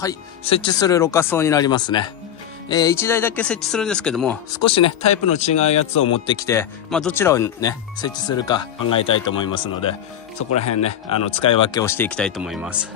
はい設置するろ過槽になりますねえー、1台だけ設置するんですけども、少しね、タイプの違うやつを持ってきて、まあ、どちらをね、設置するか考えたいと思いますので、そこら辺ね、あの、使い分けをしていきたいと思います。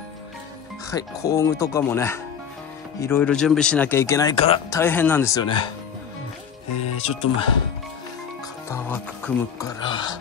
はい、工具とかもね、いろいろ準備しなきゃいけないから大変なんですよね。えー、ちょっとまあ、型枠組むから、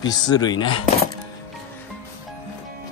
ビス類ね。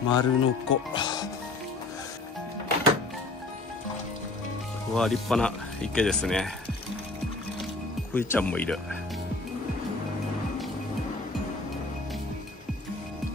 丸のこ。うわ、立派な池ですね。ふいちゃんもいる。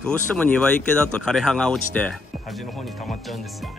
どうしても庭池だと枯葉が落ちて。端の方に溜まっちゃうんですよね。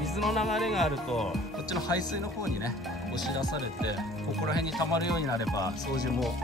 水の流れがあるとこっちの排水の方にね押し出されてここら辺に溜まるようになれば掃除も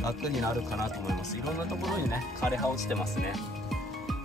楽になるかなと思います。いろんなところにね枯葉落ちてますね。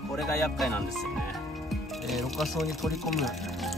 これが厄介なんですよね、えー、ろ過槽に取り込む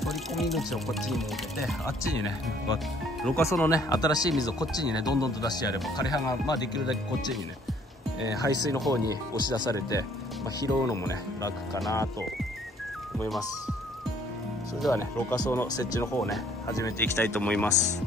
取り込み口をこっちに設けてあっちにねろ過槽のね新しい水をこっちにねどんどんと出してやれば枯葉がまあできるだけこっちにねえー、排水の方に押し出されて、まあ、拾うのもね楽かなと思います。それではねろ過槽の設置の方をね始めていきたいと思います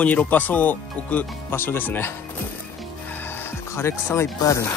ここにろ過槽を置く場所ですね。枯れ草がいっぱいあるな。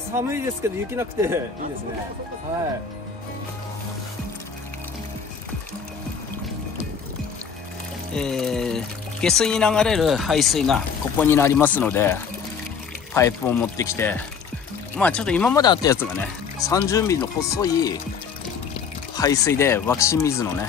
寒いですけど雪なくていいですね。はい。えー、下水に流れる排水がここになりますのでパイプを持ってきてまあちょっと今まであったやつがね30ミリの細い排水で湧き水のね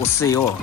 汚水を、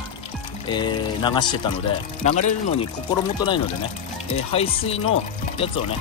えー、流してたので流れるのに心もとないのでね、えー、排水のやつをね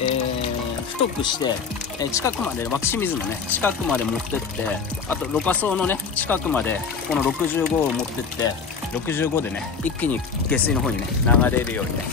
えー、太くして、え近くまで湧き水のね近くまで持ってってあとろ過槽のね近くまでこの65を持ってって65でね一気に下水の方にね流れるようにね、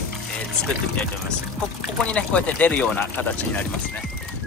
えー、作ってみたいと思います。ここにねこうやって出るような形になりますね。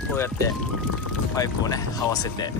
こうやってパイプをね這わせて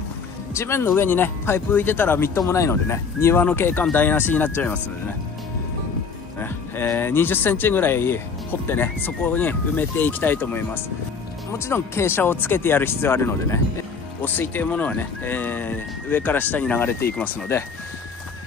地面の上にねパイプ浮いてたらみっともないのでね庭の景観台無しになっちゃいますのでね。ね、えー、2 0センチぐらい掘ってねそこに埋めていきたいと思います。もちろん傾斜をつけてやる必要あるのでね汚水というものはね、えー、上から下に流れていきますので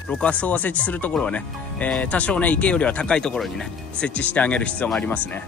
ろ過槽を設置するところはね、えー、多少ね池よりは高いところにね設置してあげる必要がありますね。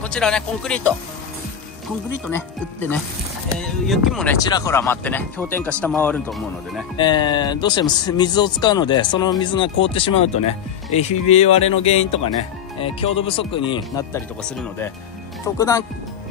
こちらねコンクリート。コンクリートね打ってねえー、雪もねちらほら舞ってね。氷点下下回ると思うのでね、えー、どうしても 水を使うのでその水が凍ってしまうとね、え、ひび割れの原因とかね、え強度不足になったりとかするので特段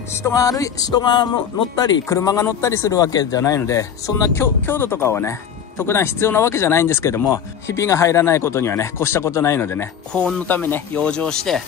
人が歩い人が乗ったり車が乗ったりするわけじゃないのでそんな強度とかはね特段必要なわけじゃないんですけどもひびが入らないことにはね越したことないのでね高温のためね養生して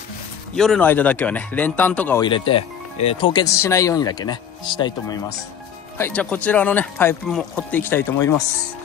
夜の間だけはね練炭とかを入れてえー、凍結しないようにだけねしたいと思います。はいじゃあこちらのねパイプも掘っていきたいと思います。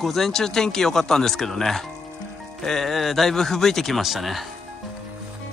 午前中天気良かったんですけどね、えー、だいぶ吹雪いてきましたね。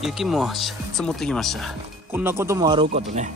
雪も積もってきました。こんなこともあろうかとね。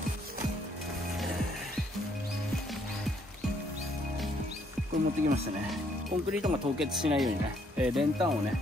これ持ってきましたね。コンクリートが凍結しないようにね、えー、練炭をね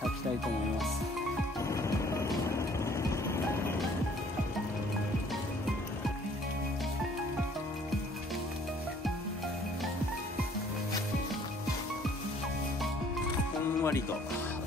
炊きたいと思います。ふんわりとあっ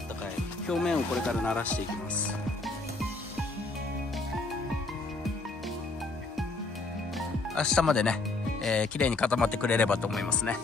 たかい。表面をこれから慣らしていきます。明日までね、えー、綺麗に固まってくれればと思いますね。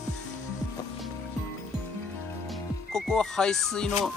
ここは排水の、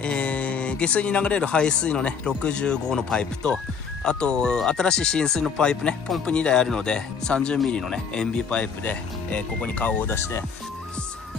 えー、下水に流れる排水のね65のパイプとあと新しい浸水のパイプねポンプ2台あるので 30mm のね塩ビパイプで、えー、ここに顔を出して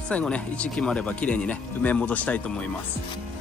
最後ね1決まれば綺麗にね埋め戻したいと思います。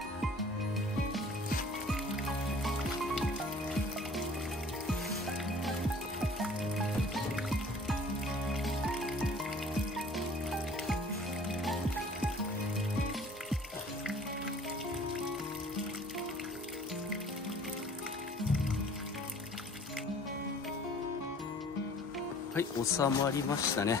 はい収まりましたね。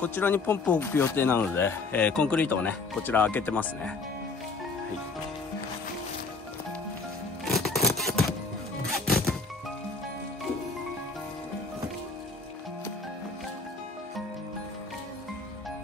こちらにポンプを置く予定なので、えー、コンクリートをねこちら開けてますね、は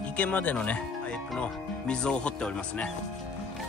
い、池までのねパイプの溝を掘っておりますね。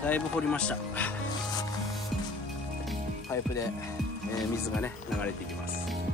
だいぶ掘りました。パイプでえ水がね流れていきます。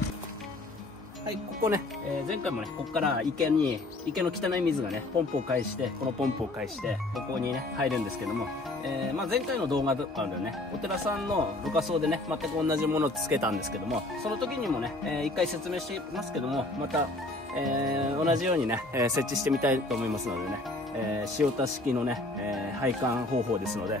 前回もね、ここから池に、池の汚い水がね、ポンプを返して、このポンプを返して、ここにね、入るんですけども、えー、まあ、前回の動画とかでね、お寺さんのろ過層でね、全く同じものをつけたんですけども、その時にもね、えー、回説明してますけども、また、えー、同じようにね、え設置してみたいと思いますのでね、え塩田式のね、え配管方法ですので、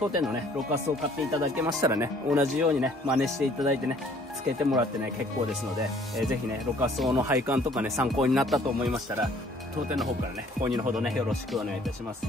当店のね、ろ過スを買っていただけましたらね、同じようにね、真似していただいてね、つけてもらってね、結構ですので、えー、ぜひね、ろ過層の配管とかね、参考になったと思いましたら、当店の方からね、購入のほどね、よろしくお願いいたします。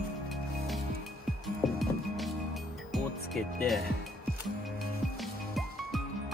をつけて、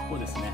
こうですね。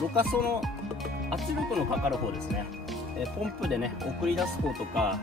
ろ過層の圧力のかかる方ですね。えポンプでね、送り出す方とか、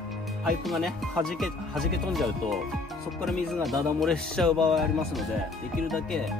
パイプがね弾け弾け飛んじゃうとそこから水がダダ漏れしちゃう場合ありますのでできるだけ、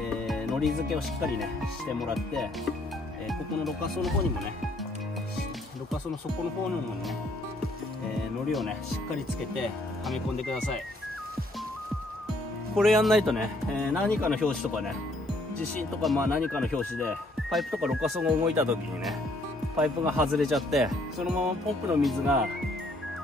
えー、のり付けをしっかりねしてもらって、えー、ここのろ過層の方にもねろ過層の底の方にもね、えー、のりをねしっかりつけてはめ込んでください。これやんないとね、え何かの拍子とかね地震とかまあ何かの拍子でパイプとかろ過層が動いた時にねパイプが外れちゃってそのままポンプの水が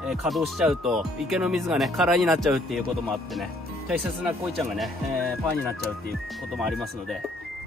え、稼働しちゃうと池の水がね空になっちゃうっていうこともあってね大切な鯉ちゃんがね、えー、パーになっちゃうっていうこともありますので、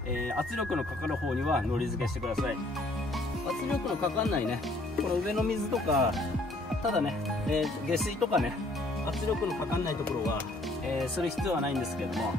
えー、圧力のかかる方にはのり付けしてください。圧力のかかんないねこの上の水とかただね、え下水とかね圧力のかかんないところは、えする必要はないんですけども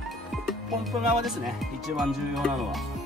ポンプ側ですね一番重要なのは。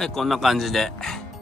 はい、こんな感じで、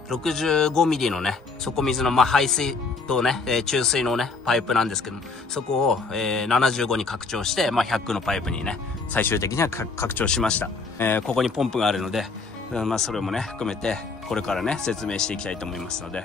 65ミリのね、底水の、まあ、排水とね、えー、注水のね、パイプなんですけども、そこを、えー、75に拡張して、まあ、100のパイプにね、最終的には拡張しました。えー、ここにポンプがあるので、まあ、それもね、含めて、これからね、説明していきたいと思いますので。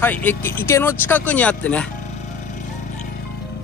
はい、池の近くにあってね、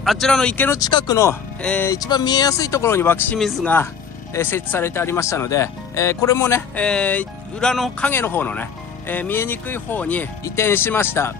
あちらの池の近くの、えー、一番見えやすいところに湧き水が、えー、設置されてありましたので、えー、これもね、え裏の影の方のね、え見えにくい方に移転しました。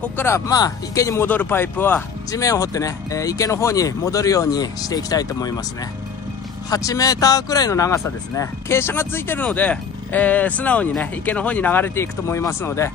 ここからまあ池に戻るパイプは地面を掘ってね、え池の方に戻るようにしていきたいと思いますね。8メーーくらいの長さですね。傾斜がついてるので、え素直にね、池の方に流れていくと思いますので、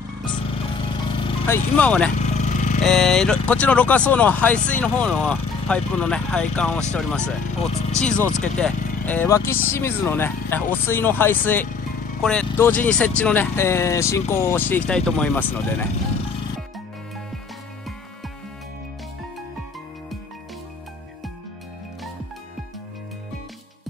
はい、今はね、えー、こっちのろ過層の排水の方のパイプのね、配管をしております。チーズをつけて、えー、湧き清水のね、汚水の排水、これ同時に設置のね、えー、進行をしていきたいと思いますのでね、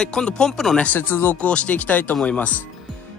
はい、今度ポンプのね、接続をしていきたいと思います。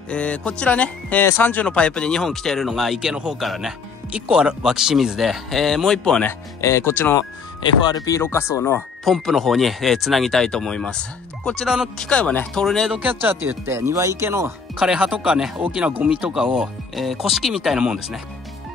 えー、こちらね、えー、30のパイプで2本来ているのが池の方からね、1個は湧き清水で、えー、もう1本はね、えー、こっちの FRP ろ過層のポンプの方に、えー、繋ぎたいと思います。こちらの機械はね、トルネードキャッチャーって言って、庭池の枯葉とかね、大きなゴミとかを、えー、古式みたいなもんですね。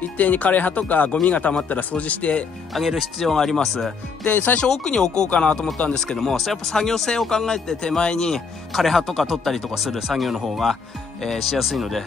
一定に枯葉とかゴミが溜まったら掃除してあげる必要があります。で最初奥に置こうかなと思ったんですけどもそれやっぱ作業性を考えて手前に枯葉とか取ったりとかする作業の方が、えー、しやすいので、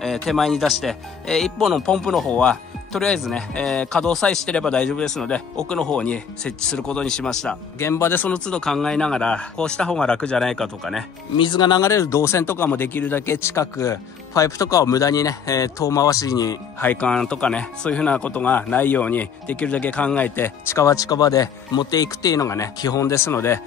えー、手前に出して、えー、一方のポンプの方はとりあえずね、えー、稼働さえしてれば大丈夫ですので、奥の方に設置することにしました。現場でその都度考えながら、こうした方が楽じゃないかとかね、水が流れる動線とかもできるだけ近く、パイプとかを無駄にね、えー、遠回しに配管とかね、そういうふうなことがないように、できるだけ考えて、近場近場で持っていくっていうのがね、基本ですので、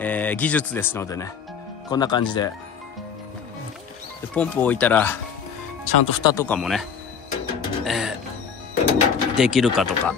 えー、技術ですのでね、こんな感じで。でポンプを置いたら、ちゃんと蓋とかもね、できるかとか、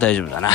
大丈夫だな。こ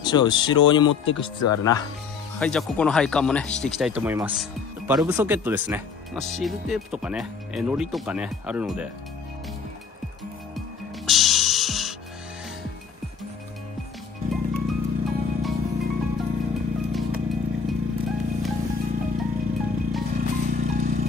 っちは後ろに持っていく必要あるな。はい、じゃあここの配管もね、していきたいと思います。バルブソケットですね。まあ、シールテープとかね、えのりとかね、あるので、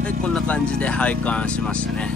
はい、こんな感じで配管しましたね。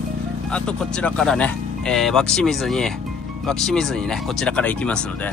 あとこちらからね、えー、湧き清水に、湧き清水にね、こちらから行きますので、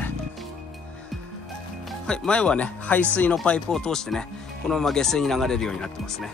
はい、前はね、排水のパイプを通してね、このまま下水に流れるようになってますね。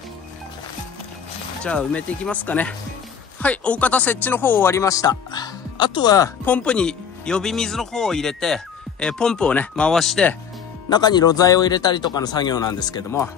じゃあ埋めていきますかね。はい、大型設置の方終わりました。あとは、ポンプに予備水の方を入れて、えー、ポンプをね、回して、中に露材を入れたりとかの作業なんですけども、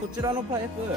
こちらのパイプ、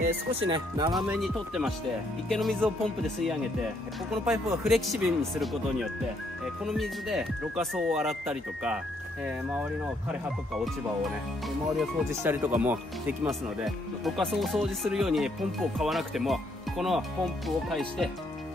えー、少しね、長めに取ってまして、池の水をポンプで吸い上げて、ここのパイプをフレキシブルにすることによって、えー、この水でろ過層を洗ったりとか、えー、周りの枯葉とか落ち葉をね周りを掃除したりとかもできますのでろ過層を掃除するようにポンプを買わなくてもこのポンプを介して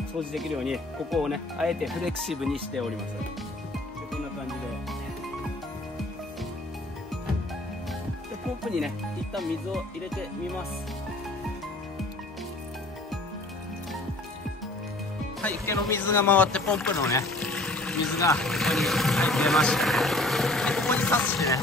掃除できるようにここをねあえてフレキシブルにしております。でこんな感じで。でポンプにね一旦水を入れてみます。はい池の水が回ってポンプのね水がここに入ってましたここに刺してね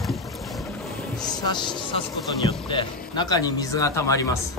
刺し刺すことによって中に水が溜まります。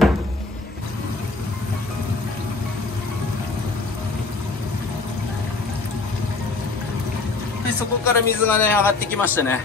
はいそこから水がね上がってきましたね。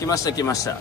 来ました来ました。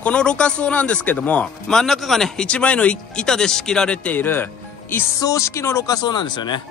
このろ過層なんですけども真ん中がね1枚の板で仕切られている一層式のろ過層なんですよね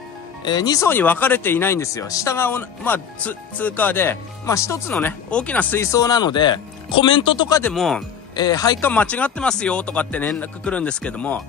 えー、2層に分かれていないんですよ。下が、まあ、通過で、まあ、1つのね、大きな水槽なので、コメントとかでも、えー、配管間違ってますよとかって連絡来るんですけども、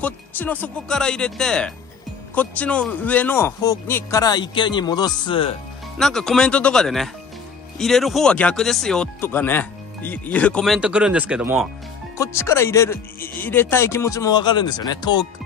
こっちの底から入れて、こっちの上の方にから池に戻す。なんかコメントとかでね、入れる方は逆ですよとかね、いうコメント来るんですけども、こっちから入れる、入れたい気持ちもわかるんですよね。遠く、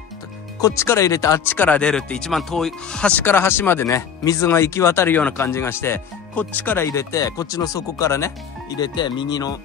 こっちから入れてあっちから出るって一番遠い、端から端までね、水が行き渡るような感じがして、こっちから入れて、こっちの底からね、入れて、右の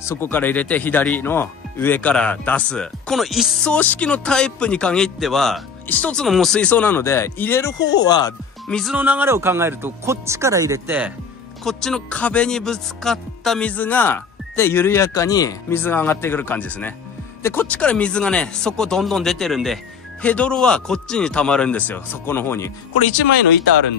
底から入れて、左の上から出す。この一層式のタイプに限っては、一つのもう水槽なので、入れる方は、水の流れを考えると、こっちから入れて、こっちの壁にぶつかった水が、で、緩やかに水が上がってくる感じですね。で、こっちから水がね、そこどんどん出てるんで、ヘドロはこっちに溜まるんですよ、そこの方に。これ1枚の板あるん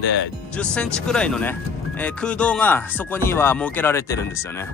で、10センチくらいのね、えー、空洞がそこには設けられてるんですよね。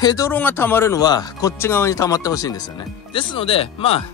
ヘドロが溜まるのは、こっち側に溜まってほしいんですよね。ですので、まあ、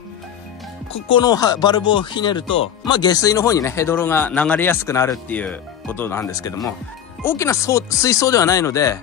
ここのバルブをひねると、まあ、下水の方にね、ヘドロが流れやすくなるっていうことなんですけども、大きな水槽ではないので、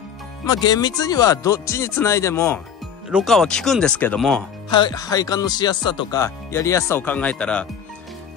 まあ、厳密にはどっちにつないでも、ろ過は効くんですけども、配管のしやすさとか、やりやすさを考えたら、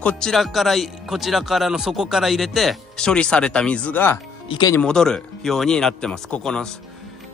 こちらから、こちらからの底から入れて、処理された水が池に戻るようになってます。ここの、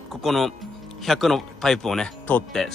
ここの100のパイプをね、通って、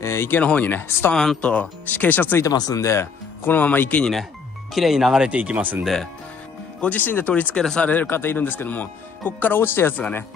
えー、池の方にね、ストーンと傾斜ついてますんで、このまま池にね、綺麗に流れていきますんで、ご自身で取り付けされる方いるんですけども、こっから落ちたやつがね、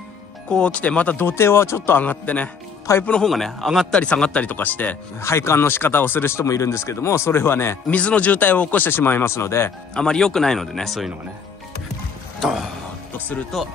こう来て、また土手はちょっと上がってね、パイプの方がね、上がったり下がったりとかして、配管の仕方をする人もいるんですけども、それはね、水の渋滞を起こしてしまいますので、あまり良くないのでね、そういうのがね。ドーンとすると、ヘ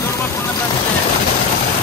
ドロがこんな感じで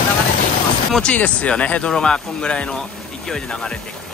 流れていきます。気持ちいいですよね、ヘドロがこんぐらいの勢いで流れていく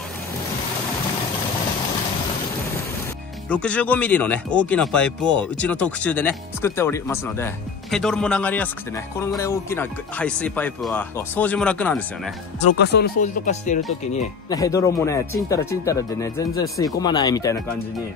65ミリのね、大きなパイプをうちの特注でね、作っておりますので、ヘドロも流れやすくてね、このぐらい大きな排水パイプは、掃除も楽なんですよね。ロッカ層の掃除とかしている時に、ヘドロもね、チンタラチンタラでね、全然吸い込まないみたいな感じに、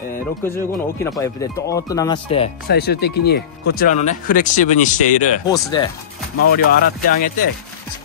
えー、65の大きなパイプでドーッと流して、最終的にこちらのね、フレキシブにしているホースで周りを洗ってあげて、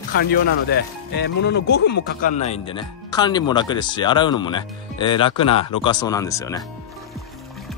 完了なので、えー、ものの5分もかかんないんでね、管理も楽ですし、洗うのもね、えー、楽なろ過槽なんですよね。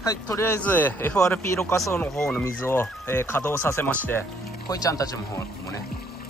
はい、とりあえず FRP ろ過槽の方の水を、えー、稼働させまして、こいちゃんたちの方もね、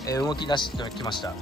え、動き出してきました。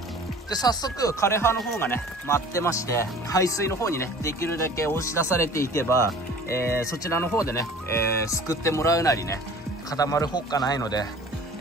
で、早速、枯葉の方がね、待ってまして、排水の方にね、できるだけ押し出されていけば、え、そちらの方でね、え、すくってもらうなりね、固まるほかないので、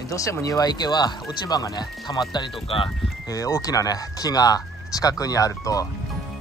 どうしても庭池は落ち葉がね、溜まったりとか、えー、大きなね、木が近くにあると、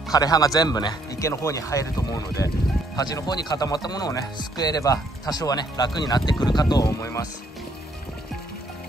枯れ葉が全部ね、池の方に入ると思うので、端の方に固まったものをねすくえれば多少はね楽になってくるかと思います。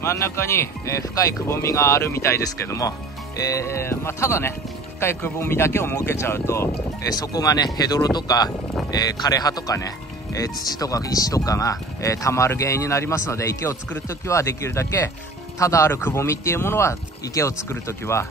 真ん中に、えー、深いくぼみがあるみたいですけども、えー、まあ、ただね深いくぼみだけを設けちゃうと、え、そこがねヘドロとか、え枯葉とかねえ土とか石とかが、え溜まる原因になりますので池を作るときはできるだけただあるくぼみっていうものは池を作るときは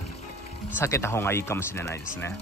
避けた方がいいかもしれないですね、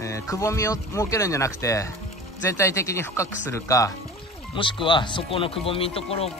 えー、くぼみを設けるんじゃなくて全体的に深くするかもしくはそこのくぼみのところ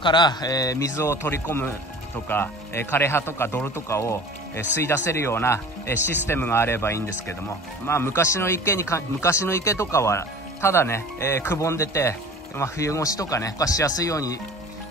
から、えー、水を取り込むとか、えー、枯葉とか泥とかを、えー、吸い出せるような、えシステムがあればいいんですけどもまあ昔の池にか昔の池とかはただね、えくぼんでて、まあ、冬越しとかねしやすいように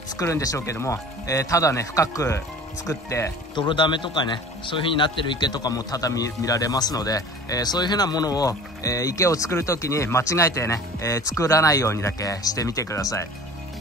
作るんでしょうけども、えただね深く作って泥だめとかねそういう風になってる池とかもただ見られますので、えー、そういう風なものを、えー、池を作る時に間違えてね、えー、作らないようにだけしてみてください、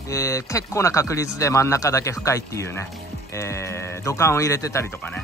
え結構な確率で真ん中だけ深いっていうね、え土管を入れてたりとかね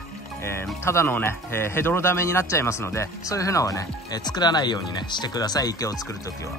えー、ただのね、えー、ヘドロダメになっちゃいますのでそういう風なのはね、えー、作らないようにねしてください。池を作るときは。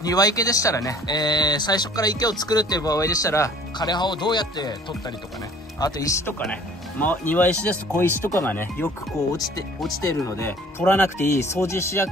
庭池でしたらね、えー、最初から池を作るっていう場合でしたら枯葉をどうやって取ったりとかね。あと石とかね、ま、庭石です。小石とかがねよくこう落ちて落ちてるので取らなくていい。掃除しや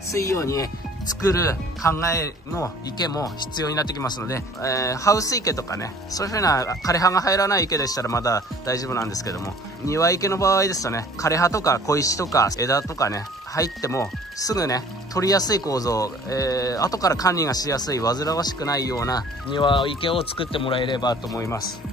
すいように作る考えの池も必要になってきますので、えー、ハウス池とかねそういう風な枯葉が入らない池でしたらまだ大丈夫なんですけども庭池の場合ですとね枯葉とか小石とか枝とかね入ってもすぐね取りやすい構造、えー、後から管理がしやすい煩わしくないような庭池を作ってもらえればと思います。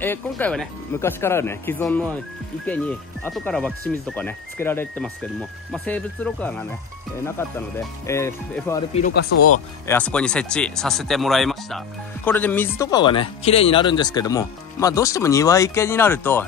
えー、今回はね、昔からね、既存の池に、後から湧き水とかね、つけられてますけども、まあ、生物ろ過がね、えー、なかったので、えー、FRP ろ過層を、えあそこに設置させてもらいました。これで水とかはね、綺麗になるんですけども、まあ、どうしても庭池になると、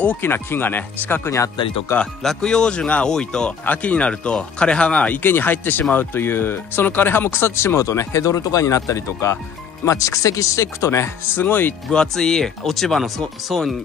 大きな木がね、近くにあったりとか、落葉樹が多いと、秋になると枯葉が池に入ってしまうという、その枯葉も腐ってしまうとね、ヘドロとかになったりとか、まあ、蓄積していくとね、すごい分厚い落ち葉の層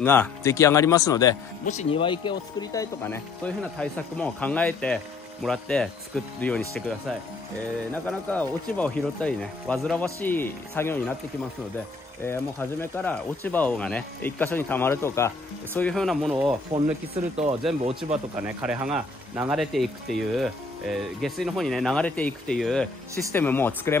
が出来上がりますので、もし庭池を作りたいとかね、そういうふうな対策も考えてもらって作るようにしてください。えー、なかなか落ち葉を拾ったりね、煩わしい作業になってきますので、えー、もう初めから落ち葉がね、一箇所に溜まるとか、そういうふうなものを本抜きすると、全部落ち葉とかね、枯葉が流れていくっていう、えー、下水の方にね、流れていくっていうシステムも作れ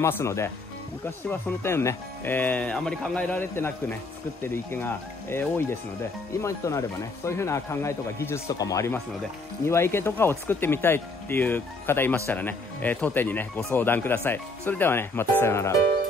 ますので、昔はその点ね、えー、あまり考えられてなくね作ってる池が、えー、多いですので今となればねそういうふうな考えとか技術とかもありますので庭池とかを作ってみたいっていう方いましたらね、えー、当店にねご相談ください。それではねまたさようなら。